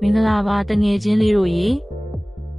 မင်္ဂလာပါတငယ်ချင်းလေးတို့ရေ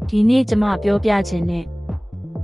ဒီနေ့ကျမပြောပြခြင်းနဲ့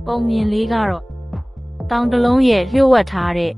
ပုံမြင်လေးကတော့တောင်တလုံးရဲ့လျှို့ဝှက်ထားတဲ့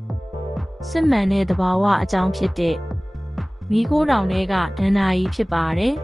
စစ်မှန်တဲ့သဘာဝအကြောင်းဖြစ်တဲ့မိခိုးတောင်တွေကဒဏ္ဍာကြီးဖြစ်ပါတယ်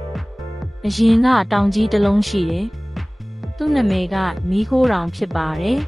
အရင်ကတောင်ကြီးတစ်လုံးရှိတယ်သူ့နာမည်ကမိခိုးတောင်ဖြစ်ပါတယ်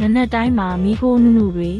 နက်နက်တိုင်းမှာမိခိုးနုနုတွေ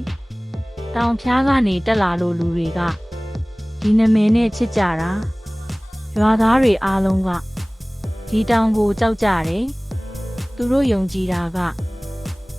တောင်ဖျားကနေတက်လာလို့လူတွေကဒီနာမည်နဲ့ချစ်ကြတာ ရွာသားတွေအားလုံးကဒီတောင်ကိုကြောက်ကြတယ်။သူတို့ယုံကြည်တာက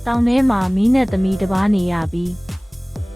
တောင်ထဲမှာမီးနဲ့သမီးတစ်ပါးနေရပြီး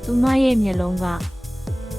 သူမရဲ့မျက်လုံးက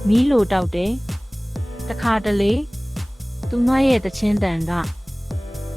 မီးလိုတောက်တယ်။တခါတလေသူမရဲ့တချင်းတန်က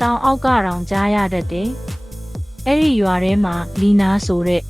တောင်အောက်ကတောင်ကြားရတတ်တယ်။အဲ့ဒီရွာထဲမှာလီနာဆိုတဲ့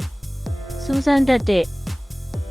စူးစမ်းတတ်တဲ့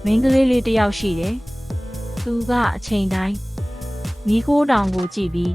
မိန်းကလေးလေးတစ်ယောက်ရှိတယ်။သူကအချိန်တိုင်း မီးခိုးတောင်ကိုကြည့်ပြီး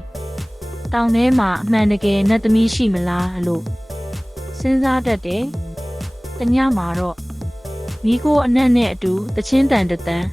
တောင်ထဲမှာအမှန်တကယ်နတ်သမီးရှိမလားလို့စဉ်းစားတတ်တယ်။တညမှာတော့မီးခိုးအနက်နဲ့အတူတချင်းတန်တတန်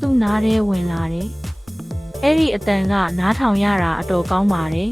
သူ့နားထဲဝင်လာတယ်။အဲ့ဒီအတန်ကနားထောင်ရတာအတော်ကောင်းပါတယ်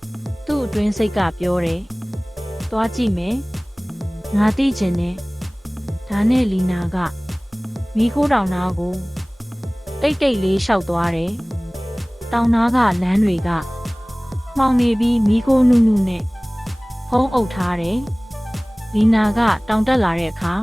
။သူ့အတွင်းစိတ်ကပြောတယ်။သွားကြည့်မယ်။ငါသိချင်တယ်။ဒါနဲ့လီနာကမီးခိုးတောင်နာကိုတိတ်တိတ်လေးလျှောက်သွားတယ်။ တောင်နာကလမ်းတွေကမှောင်နေပြီးမီးခိုးနုနုနဲ့ဖုံးအုပ်ထားတယ်။လီနာကတောင်တက်လာတဲ့အခါ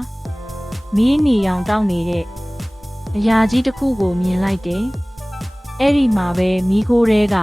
မီးနီရောင်တောက်နေတဲ့အရာကြီးတစ်ခုကိုမြင်လိုက်တယ်။အဲ့ဒီမှာပဲမီးခိုးတဲက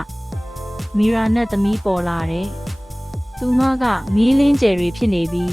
မီရာနဲ့သမီးပေါ်လာတယ်။သူမကမီးလင်းကျယ်တွေဖြစ်နေပြီး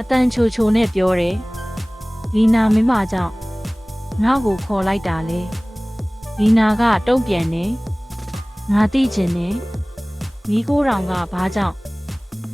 အတန်ချိုချိုနဲ့ပြောတယ်။လီနာမင်းမကြောင့်ငါ့ကိုခေါ်လိုက်တာလေ။ လီနာကတုံ့ပြန်နေငါသိချင်တယ်မိခိုးတောင်ကဘာကြောင့်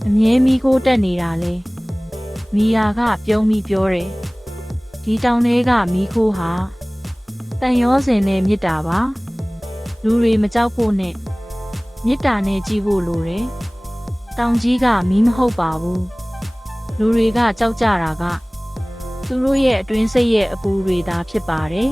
အမြဲမိခိုးတက်နေတာလဲမီယာကပြုံးပြီးပြောတယ်ဒီတောင်တွေကမိခိုးဟာတန်ရောစင်နဲ့မြစ်တာပါလူတွေမကြောက်ဖို့နဲ့မြစ်တာနဲ့ကြည့်ဖို့လိုတယ်တောင်ကြီးကမီးမဟုတ်ပါဘူးလူတွေကကြောက်ကြတာကသူတို့ရဲ့အတွင်းစိတ်ရဲ့အပူတွေသာဖြစ်ပါတယ်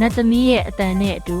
နတ်သမီးရဲ့အတန်နဲ့အတူ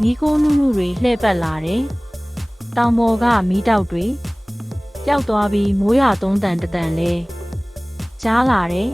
မီးခိုးနုနုတွေလှည့်ပတ်လာတယ်။တောင်ပေါ်ကမီးတောက်တွေပျောက်သွားပြီးမိုးရွာသုံးတန်တတန်လဲကြားလာတယ်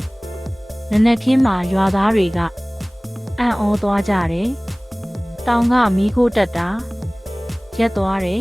။နနက်ခင်းမှာရွာသားတွေကအံ့ဩသွားကြတယ်။တောင်ကမီးခိုးတက်တာရက်သွားတယ်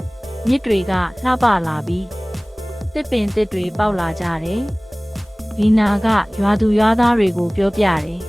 ။မြစ်တွေကလှပလာပြီးတစ်ပင်တစ်တွေပေါက်လာကြတယ်။ဒီနာကရွာသူရွာသားတွေကိုပြောပြတယ်။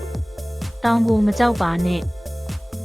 တောင်ကိုမကြောက်ပါနဲ့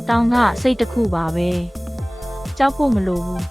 တောင်ကစိတ်တစ်ခုပါပဲကြောက်ဖို့မလိုဘူး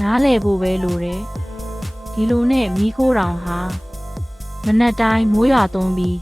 နားလေဖို့ပဲလိုတယ်ဒီလိုနဲ့မီးခိုးတောင်ဟာမနက်တိုင်းမိုးရွာသွန်းပြီး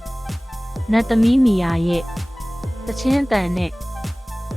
နတ်သမီးမီယာရဲ့တချင်းအတန်နဲ့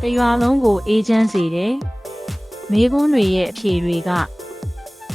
တရွာလုံးကိုအေးချမ်းစေတယ်မေးခွန်းတွေရဲ့အဖြေတွေက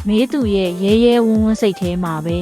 မေးသူရဲ့ရဲရဲဝန်းဝန်းစိတ်ထဲမှာပဲ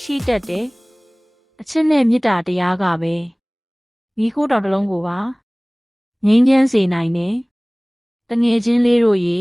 ရှိတတ်တယ်အချစ်နဲ့မေတ္တာတရားကပဲ မိခိုးတော်တစ်လုံးကိုပါငိမ့်ချမ်းစေနိုင်တယ်။တငယ်ချင်းလေးတို့ရေ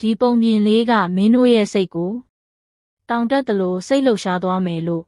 ဒီပုံပြင်လေးကမင်းတို့ရဲ့စိတ်ကိုတောင်တက်သလိုစိတ်လှုပ်ရှားသွားမယ်လို့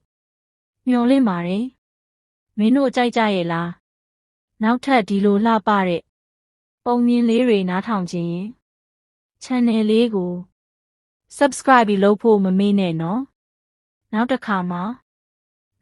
မျှော်လင့်ပါတယ်။မင်းတို့ကြိုက်ကြရဲ့လား။နောက်ထပ်ဒီလိုလှပတဲ့ပုံပြင်လေးတွေနားထောင်ခြင်းရင် channel လေးကို subscribe ပြီးလုပ်ဖို့မမေ့နဲ့နော်။နောက်တစ်ခါမှာ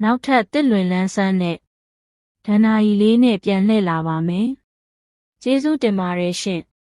နောက်ထပ်တစ်လွင်လန်းဆန်းနဲ့ ဒဏ္ဍာရီလေးနဲ့ပြန်လှည့်လာပါမယ်။ကျေးဇူးတင်ပါတယ်ရှင်။